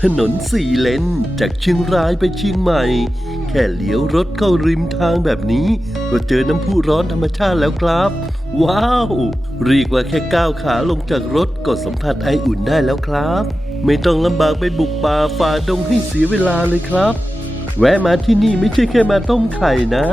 ถนนสี่เลนจากเชียงรายไปเชียงใหม่ แค่เลี้ยวรถเข้าริมทางแบบนี้ ก็เจอน้ำพุร้อนธรรมชาติแล้วครับ ว้าว เรียกว่าแค่ก้าวขาลงจากรถก็สัมผัสไออุ่นได้แล้วครับ ไม่ต้องลำบากไปบุกป่าฝ่าดงให้เสียเวลาเลยครับ แวะมาที่นี่ไม่ใช่แค่มาต้มไข่นะ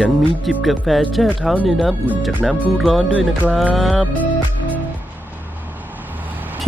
ยังมีจิบกาแฟแช่เท้าในน้ำอุ่นจากน้ำพุร้อนด้วยนะครับ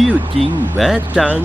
ที่ยวจริงแวะจัง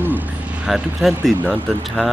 หากทุกท่านตื่นนอนตอนเช้า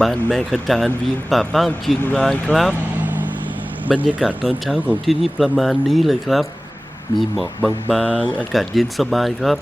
บ้านแม่ขจานเวียงป่าเป้าเชียงรายครับ บรรยากาศตอนเช้าของที่นี่ประมาณนี้เลยครับ มีหมอกบางๆ อากาศเย็นสบายครับ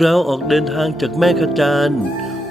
เราออกเดินทางจากแม่ขจาน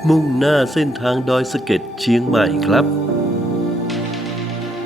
มุ่งหน้าเส้นทางดอยสะเก็ดเชียงใหม่ครับ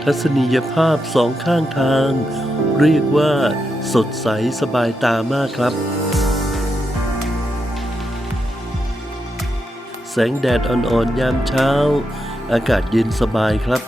ทัศนียภาพสองข้างทาง เรียกว่าสดใสสบายตามากครับ แสงแดดอ่อนๆยามเช้า อากาศเย็นสบายครับ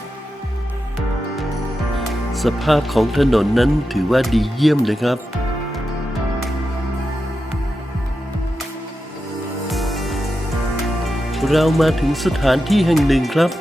สภาพของถนนนั้นถือว่าดีเยี่ยมเลยครับ เรามาถึงสถานที่แห่งหนึ่งครับ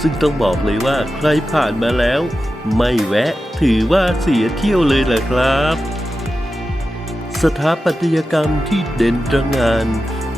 ซึ่งต้องบอกเลยว่าใครผ่านมาแล้ว ไม่แวะถือว่าเสียเที่ยวเลยแหละครับ สถาปัตยกรรมที่เด่นตระงาน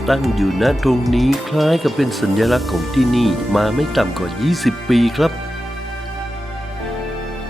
ตั้งอยู่ณตรงนี้คล้ายกับเป็นสัญลักษณ์ของที่นี่มาไม่ต่ำกว่า 20 ปีครับ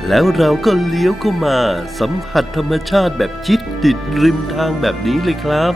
แล้วเราก็เลี้ยวเข้ามาสัมผัสธรรมชาติแบบชิดติดริมทางแบบนี้เลยครับ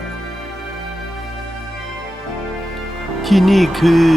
ที่นี่คือ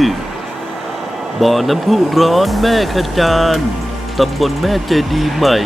บ่อน้ำพุร้อนแม่ขจานตำบลแม่เจดีใหม่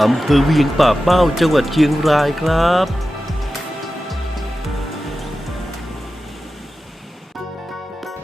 อำเภอเวียงป่าเป้าจังหวัดเชียงรายครับ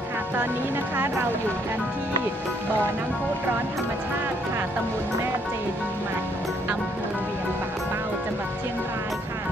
ค่ะตอนนี้นะคะเราอยู่กันที่บ่อน้ำพุร้อนธรรมชาติค่ะตำบลแม่เจดีใหม่อำเภอเวียงป่าเป้าจังหวัดเชียงรายค่ะ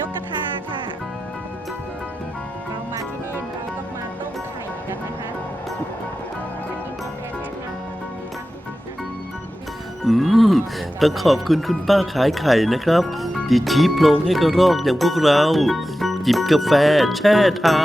นกกระทาค่ะ เรามาที่นี่เราต้องมาต้มไข่กันนะคะจะกินกาแฟแช่น้ำอืม ต้องขอบคุณคุณป้าขายไข่นะครับที่ชี้โพรงให้กระรอกอย่างพวกเรา จิบกาแฟแช่เท้า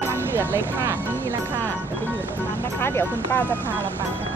กำลังเดือดเลยค่ะ นี่แหละค่ะจะไปอยู่ตรงนั้นนะคะ เดี๋ยวคุณป้าจะพาเราไปนะคะ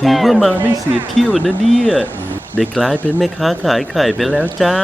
ถือว่ามาไม่เสียเที่ยวนะเนี่ย ได้กลายเป็นแม่ค้าขายไข่ไปแล้วจ้า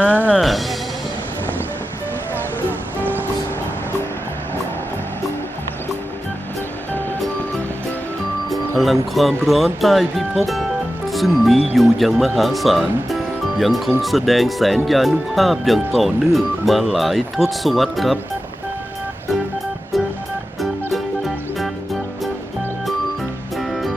พลังความร้อนใต้พิภพซึ่งมีอยู่อย่างมหาศาล ยังคงแสดงแสนยานุภาพอย่างต่อเนื่องมาหลายทศวรรษครับ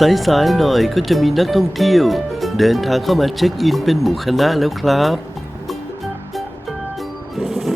สายๆหน่อยก็จะมีนักท่องเที่ยว เดินทางเข้ามาเช็คอินเป็นหมู่คณะแล้วครับ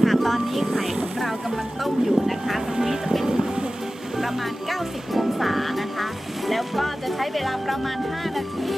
ค่ะตอนนี้ไข่ของเรากำลังต้มอยู่นะคะ ตรงนี้จะเป็นอุณหภูมิประมาณ 90 องศานะคะ แล้วก็จะใช้เวลาประมาณ 5 นาที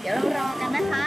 เดี๋ยวเรารอกันนะคะ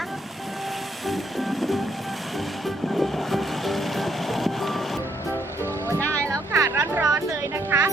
ร้อนๆเลยนะคะ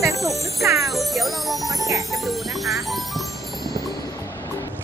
แต่สุกหรือเปล่า เดี๋ยวเราลองมาแกะกันดูนะคะ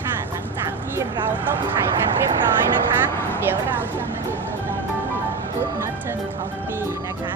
ค่ะหลังจากที่เราต้มไข่กันเรียบร้อยนะคะ เดี๋ยวเราจะมาดื่มกาแฟกันที่ Good Northern Coffee นะคะ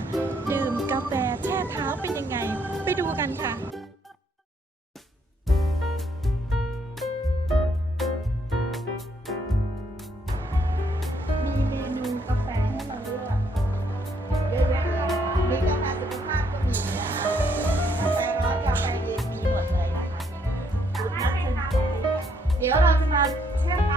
ดื่มกาแฟแช่เท้าเป็นยังไง ไปดูกันค่ะ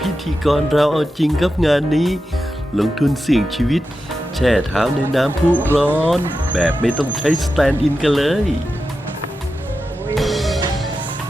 พิธีกรเราเอาจริงกับงานนี้ ลงทุนเสี่ยงชีวิต แช่เท้าในน้ำพุร้อน แบบไม่ต้องใช้สแตนด์อินกันเลย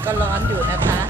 ก็ร้อนอยู่นะคะ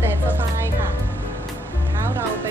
แต่สบายค่ะ เท้าเราไป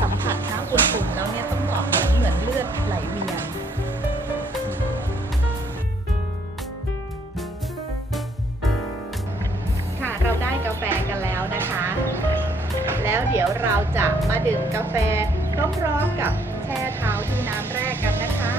สัมผัสน้ำอุ่นๆแล้วเนี่ย เดี๋ยวเราจะมาดื่มกาแฟพร้อมๆกับแช่เท้าที่น้ำแรกกันนะคะ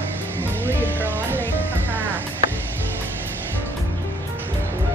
อุ้ยร้อนเลยค่ะ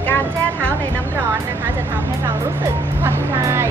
การแช่เท้าในน้ำร้อนนะคะ จะทำให้เรารู้สึกผ่อนคลาย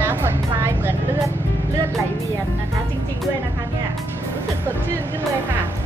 นะผ่อนคลายเหมือนเลือดเลือดไหลเวียนนะคะ จริง ๆ ด้วยนะคะเนี่ยรู้สึกสดชื่นขึ้นเลยค่ะค่ะ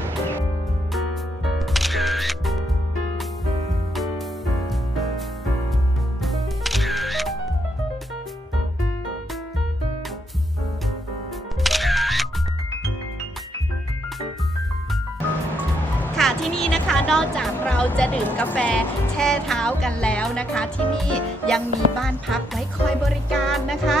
กันแล้วนะคะ ที่นี่ยังมีบ้านพักไว้คอยบริการนะคะ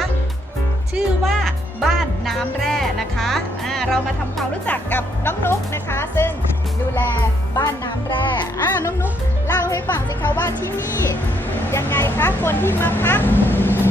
ชื่อว่าบ้านน้ำแร่นะคะะเรามาทำความรู้จักกับน้องนุ๊กนะคะ ซึ่งดูแลบ้านน้ำแร่อ่าน้องนุ๊กเล่าให้ฟังสิคะว่าที่นี่ยังไงคะคนที่มาพัก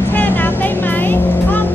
แช่น้ำได้ไหมองห้อง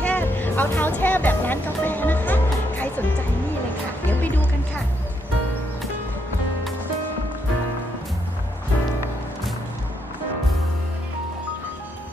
แช่ เอาเท้าแช่แบบร้านกาแฟนะคะ ใครสนใจนี่เลยค่ะ เดี๋ยวไปดูกันค่ะ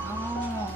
อ๋อ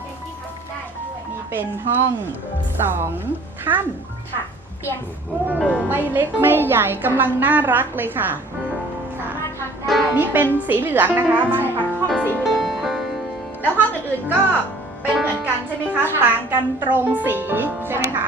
เป็นที่พักได้ด้วยนี่เป็นห้องสองท่านค่ะ เตียงโอ้ไม่เล็กไม่ใหญ่กำลังน่ารักเลยค่ะ สามารถพักได้นี่เป็นสีเหลืองนะคะบ้านพักห้องสีเหลืองค่ะ แล้วห้องอื่นๆก็ เป็นเหมือนกันใช่ไหมคะ ต่างกันตรงสีใช่ไหมคะ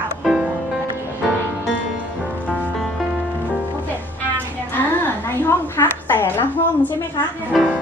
ห้องเสร็จอ่างเนี่ยค่ะอ่าในห้องพักแต่ละห้องใช่ไหมคะ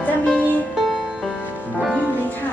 จะมีนี่เลยค่ะ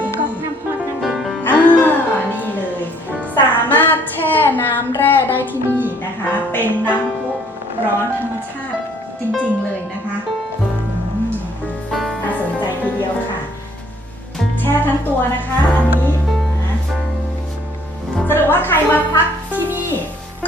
มีก๊อกน้ำพอดนั่งอ่านี่เลย สามารถแช่น้ำแร่ได้ที่นี่นะคะ เป็นน้ำพุร้อนธรรมชาติจริงๆเลยนะ ตัวนะคะ อันนี้นะสรุปว่าใครมาพักที่นี่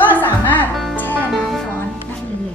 ก็สามารถแช่น้ำร้อนได้เลย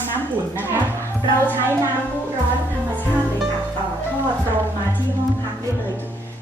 ำน้ำอุ่นนะคะ เราใช้น้ำพุร้อนธรรมชาติเลยค่ะต่อท่อตรงมาที่ห้องพักได้เลย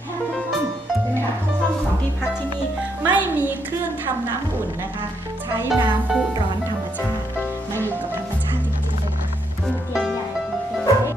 แทบทุกห้องนะคะทุกห้องของที่พักที่นี่ไม่มีเครื่องทำน้ำอุ่นนะคะ ใช้น้ำพุร้อนธรรมชาติมาอยู่กับธรรมชาติจริงๆเลยค่ะมีเตียงใหญ่มีเตียงเล็ก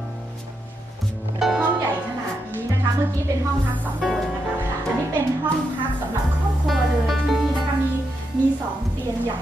ห้องใหญ่ขนาดนี้นะคะ เมื่อกี้เป็นห้องพักสองคนนะคะอันนี้เป็นห้องพักสำหรับครอบครัวเลยที่นี่นะคะมีมีสองเตียงใหญ่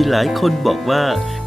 มีหลายคนบอกว่า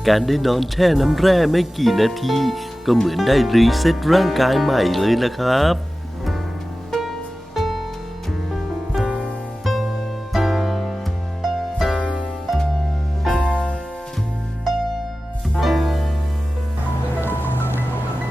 การได้นอนแช่น้ำแร่ไม่กี่นาที ก็เหมือนได้รีเซ็ตร่างกายใหม่เลยนะครับ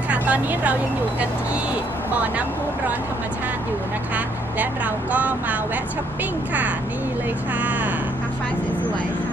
ค่ะตอนนี้เรายังอยู่กันที่บ่อน้ำพุร้อนธรรมชาติอยู่นะคะและเราก็มาแวะช้อปปิ้งค่ะ นี่เลยค่ะผ้าฝ้ายสวยๆค่ะ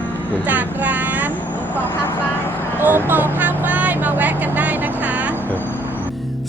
จากร้านโอปอผ้าฝ้ายค่ะโอปอผ้าฝ้ายมาแวะกันได้นะคะ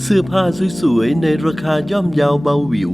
เสื้อผ้าสวยๆ ในราคาย่อมเยาวเบาหวิว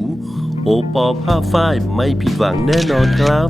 โอปอผ้าฝ้ายไม่ผิดหวังแน่นอนครับ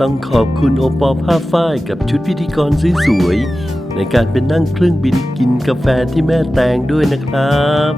ต้องขอบคุณโอปอผ้าฝ้ายกับชุดพิธีกรสวยๆในการเป็นนั่งเครื่องบินกินกาแฟที่แม่แตงด้วยนะครับ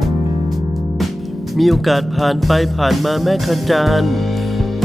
มีโอกาสผ่านไปผ่านมาแม่ขจานแ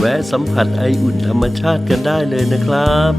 วะสัมผัสไออุ่นธรรมชาติกันได้เลยนะครับ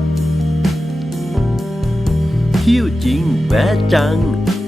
เที่ยวจริง แวะจัง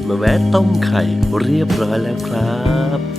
มาแวะต้มไข่เรียบร้อยแล้วครับ